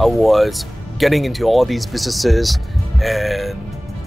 I was getting into all these businesses and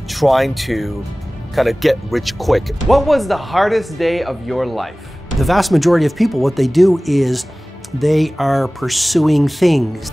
trying to kind of get rich quick. What was the hardest day of your life? The vast majority of people, what they do is they are pursuing things.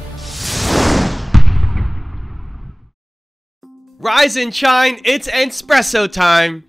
Rise and shine, it's Entspresso time.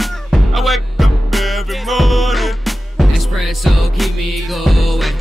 I wake up every morning. Entspresso keep me going.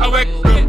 I wake up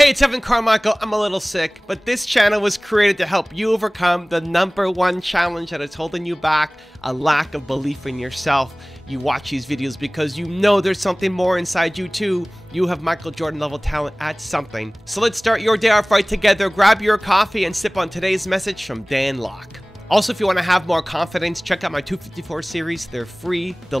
Hey, it's Evan Carmichael. I'm a little sick, but this channel was created to help you overcome the number one challenge that is holding you back a lack of belief in yourself. You watch these videos because you know there's something more inside you too. You have Michael Jordan level talent at something. So let's start your day off right together. Grab your coffee and sip on today's message from Dan Lok. Also, if you want to have more confidence, check out my 254 series. They're free. The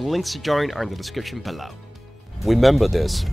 links to join are in the description below. Remember this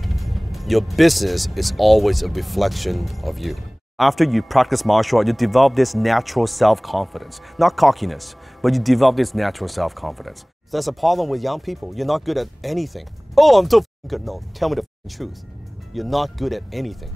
your business is always a reflection of you. After you practice martial art, you develop this natural self confidence. Not cockiness, but you develop this natural self confidence. That's a problem with young people. You're not good at anything. Oh, I'm so good. No, tell me the truth. You're not good at anything.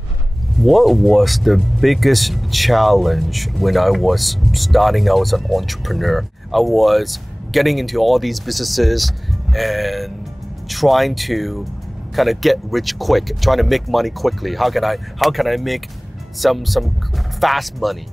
What was the biggest challenge when I was starting out as an entrepreneur? I was getting into all these businesses and trying to kind of get rich quick, trying to make money quickly. How can I how can I make some some fast money?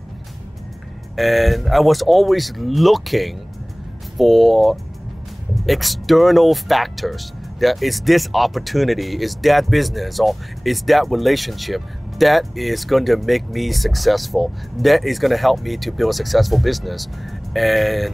And I was always looking for external factors. That is this opportunity, is that business, or is that relationship that is going to make me successful. That is going to help me to build a successful business. And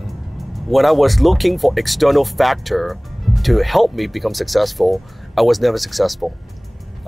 when I was looking for external factor to help me become successful, I was never successful.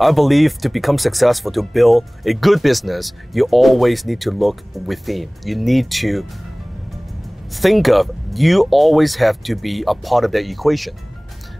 I believe to become successful, to build a good business, you always need to look within. You need to think of, you always have to be a part of that equation.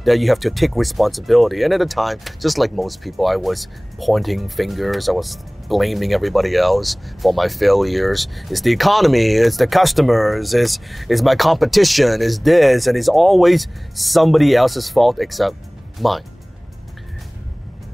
That you have to take responsibility. And at the time, just like most people, I was pointing fingers, I was blaming everybody else for my failures. It's the economy, it's the customers, it's, it's my competition, it's this, and it's always somebody else's fault except mine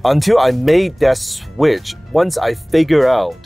until I made that switch, once I figure out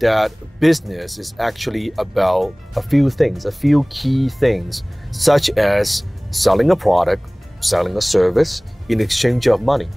that business is actually about a few things, a few key things, such as selling a product, selling a service in exchange of money.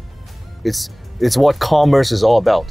It's, it's what commerce is all about.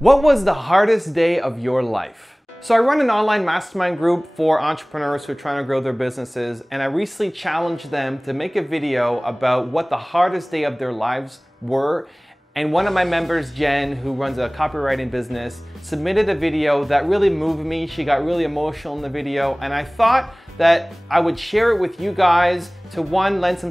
What was the hardest day of your life? So I run an online mastermind group for entrepreneurs who are trying to grow their businesses and I recently challenged them to make a video about what the hardest day of their lives were and one of my members, Jen, who runs a copywriting business, submitted a video that really moved me. She got really emotional in the video, and I thought that I would share it with you guys to one, lend some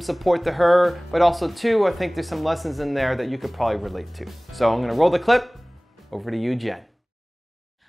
support to her, but also two, I think there's some lessons in there that you could probably relate to. So I'm gonna roll the clip. Over to you, Jen.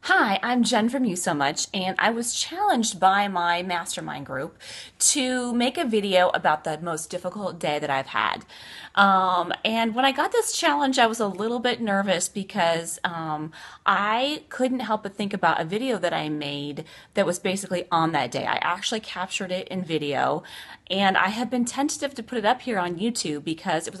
Hi, I'm Jen from You So Much, and I was challenged by my mastermind group to make a video about the most difficult day that I've had. Um, and when I got this challenge, I was a little bit nervous because um, I couldn't help but think about a video that I made that was basically on that day. I actually captured it in video, and I have been tentative to put it up here on YouTube because it was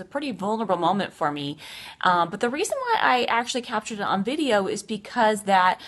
a pretty vulnerable moment for me. Um, but the reason why I actually captured it on video is because that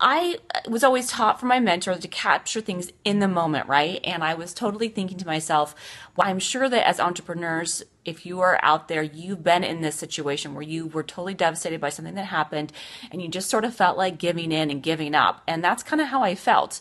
I was always taught from my mentor to capture things in the moment, right? And I was totally thinking to myself, well, I'm sure that as entrepreneurs, if you are out there, you've been in this situation where you were totally devastated by something that happened and you just sort of felt like giving in and giving up. And that's kind of how I felt.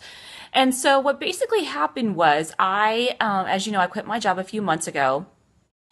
And so what basically happened was I, um, as you know, I quit my job a few months ago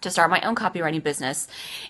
to start my own copywriting business.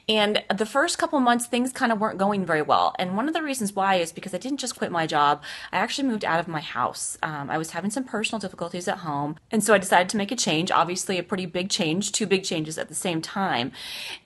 And the first couple months, things kind of weren't going very well. And one of the reasons why is because I didn't just quit my job, I actually moved out of my house. Um, I was having some personal difficulties at home. And so I decided to make a change, obviously, a pretty big change, two big changes at the same time.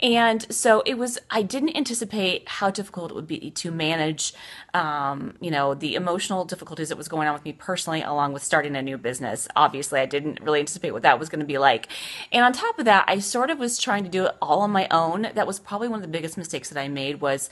And so it was, I didn't anticipate how difficult it would be to manage, um, you know, the emotional difficulties that was going on with me personally, along with starting a new business. Obviously, I didn't really anticipate what that was going to be like. And on top of that, I sort of was was trying to do it all on my own, that was probably one of the biggest mistakes that I made was,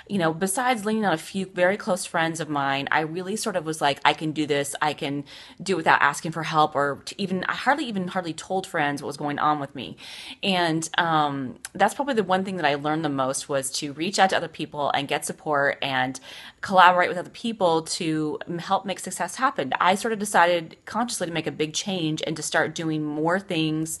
you know, besides leaning on a few very close friends of mine, I really sort of was like, I can do this. I can do it without asking for help or even, I hardly even hardly told friends what was going on with me. And um, that's probably the one thing that I learned the most was to reach out to other people and get support and collaborate with other people to help make success happen. I sort of decided consciously to make a big change and to start doing more things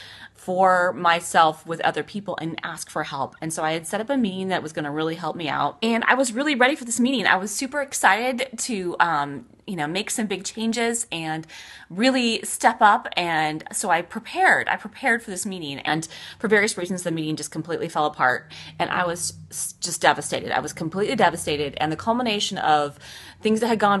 for myself with other people and ask for help. And so I had set up a meeting that was going to really help me out. And I was really ready for this meeting. I was super excited to um, you know, make some big changes and really step up. And so I prepared. I prepared for this meeting, and for various reasons, the meeting just completely fell apart. And I was just devastated. I was completely devastated. And the culmination of things that had gone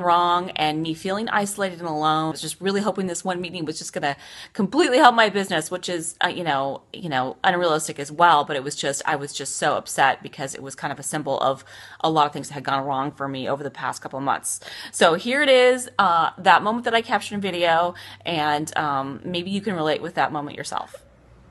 wrong and me feeling isolated and alone, I was just really hoping this one meeting was just going to completely help my business, which is, uh, you know, you know, unrealistic as well. But it was just, I was just so upset because it was kind of a symbol of a lot of things that had gone wrong for me over the past couple months. So here it is is uh, that moment that I captured in video, and um, maybe you can relate with that moment yourself.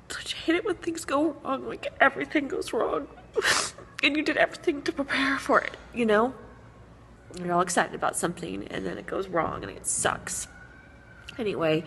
I hate it when things go wrong, like everything goes wrong. and you did everything to prepare for it, you know? You're all excited about something, and then it goes wrong, and it sucks. Anyway,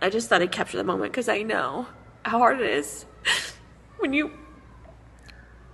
I just thought I'd capture the moment because I know how hard it is when you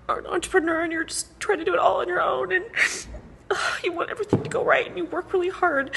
are an entrepreneur and you're just trying to do it all on your own and you want everything to go right and you work really hard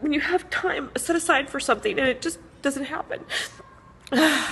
when you have time set aside for something and it just doesn't happen. And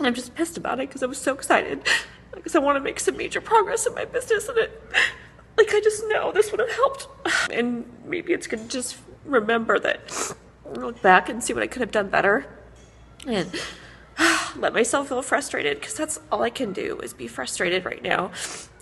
I'm just pissed about it because I was so excited because I want to make some major progress in my business and it like I just know this would have helped. And maybe it's good to just remember that look back and see what I could have done better and let myself feel frustrated because that's all I can do is be frustrated right now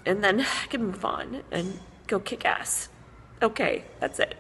and then I can move on and go kick ass. Okay, that's it.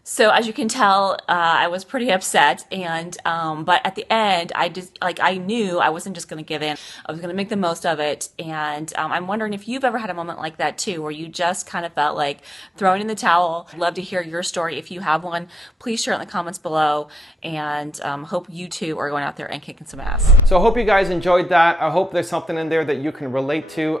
So as you can tell, uh, I was pretty upset, and um, but at the end, I just like I knew I wasn't just going to give in. I was going to make the most of it, and um, I'm wondering if you've ever had a moment like that too, where you just kind of felt like throwing in the towel. Love to hear your story if you have one. Please share it in the comments below, and um, hope you too are going out there and kicking some ass. So I hope you guys enjoyed that. I hope there's something in there that you can relate to,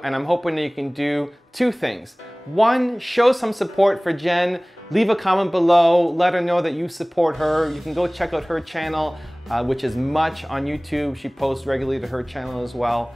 and I'm hoping that you can do two things. One, show some support for Jen leave a comment below, let her know that you support her. You can go check out her channel, uh, which is Much on YouTube. She posts regularly to her channel as well.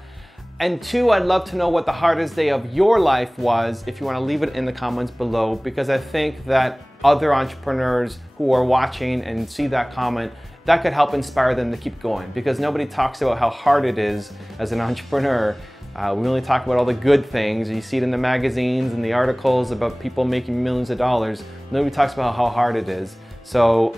And two, I'd love to know what the hardest day of your life was if you wanna leave it in the comments below because I think that other entrepreneurs who are watching and see that comment, that could help inspire them to keep going because nobody talks about how hard it is as an entrepreneur uh, we only talk about all the good things. You see it in the magazines and the articles about people making millions of dollars. Nobody talks about how hard it is. So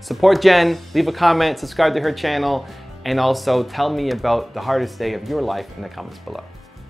support Jen, leave a comment, subscribe to her channel, and also tell me about the hardest day of your life in the comments below.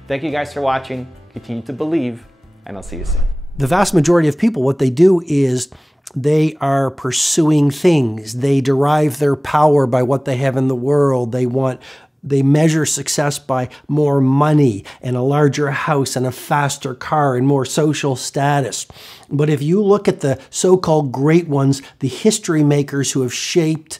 Thank you guys for watching. Continue to believe, and I'll see you soon. The vast majority of people, what they do is they are pursuing things. They derive their power by what they have in the world. They want they measure success by more money and a larger house and a faster car and more social status. But if you look at the so called great ones, the history makers who have shaped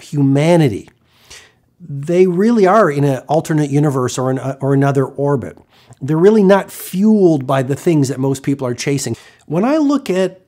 humanity, they really are in an alternate universe or, an, or another orbit. They're really not fueled by the things that most people are chasing. When I look at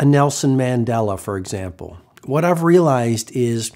a Nelson Mandela, for example, what I've realized is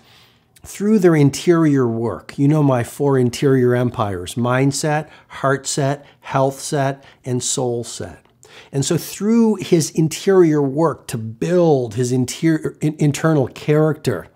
through their interior work. You know my four interior empires mindset, heart set, health set, and soul set. And so, through his interior work to build his interior, internal character,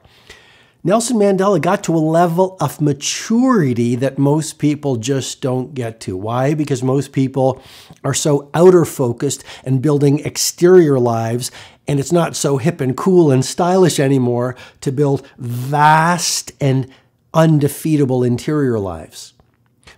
Nelson Mandela got to a level of maturity that most people just don't get to. Why? Because most people are so outer focused and building exterior lives, and it's not so hip and cool and stylish anymore to build vast and undefeatable interior lives.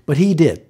But he did.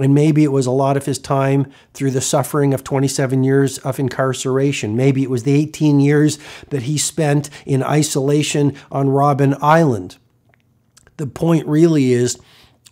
And maybe it was a lot of his time through the suffering of 27 years of incarceration. Maybe it was the 18 years that he spent in isolation on Robben Island. The point really is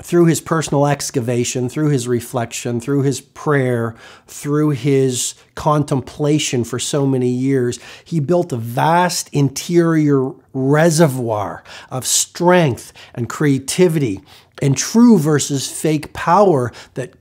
through his personal excavation, through his reflection, through his prayer, through his contemplation for so many years, he built a vast interior reservoir of strength and creativity and true versus fake power that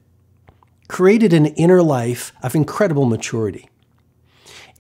created an inner life of incredible maturity.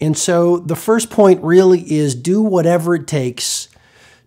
And so the first point really is do whatever it takes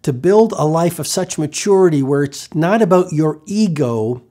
to build a life of such maturity where it's not about your ego,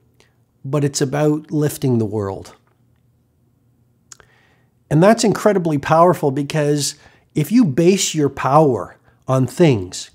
but it's about lifting the world. And that's incredibly powerful because if you base your power on things,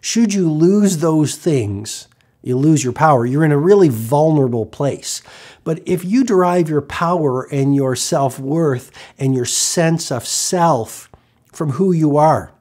should you lose those things, you lose your power. You're in a really vulnerable place. But if you derive your power and your self worth and your sense of self from who you are,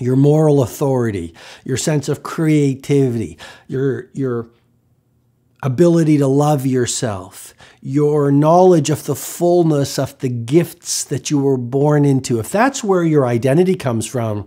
your moral authority, your sense of creativity, your, your ability to love yourself, your knowledge of the fullness of the gifts that you were born into. If that's where your identity comes from,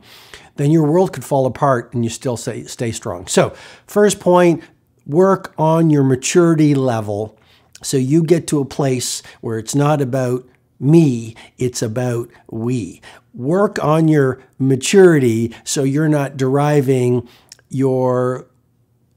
then your world could fall apart and you still say, stay strong. So, first point work on your maturity level so you get to a place where it's not about me, it's about we. Work on your maturity so you're not deriving your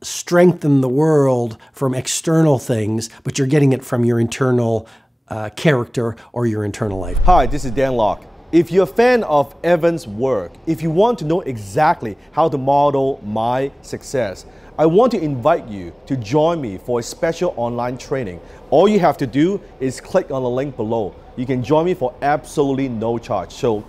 strength in the world from external things, but you're getting it from your internal uh, character or your internal life. Hi, this is Dan Lok. If you're a fan of Evan's work, if you want to know exactly how to model my success, I want to invite you to join me for a special online training. All you have to do is click on the link below. You can join me for absolutely no charge. So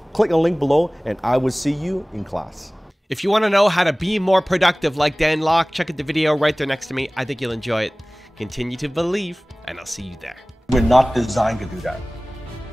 click the link below and I will see you in class. If you want to know how to be more productive like Dan Lok, check out the video right there next to me. I think you'll enjoy it. Continue to believe, and I'll see you there. We're not designed to do that.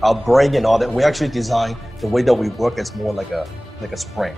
Our brain and all that, we actually design the way that we work is more like a like a spring.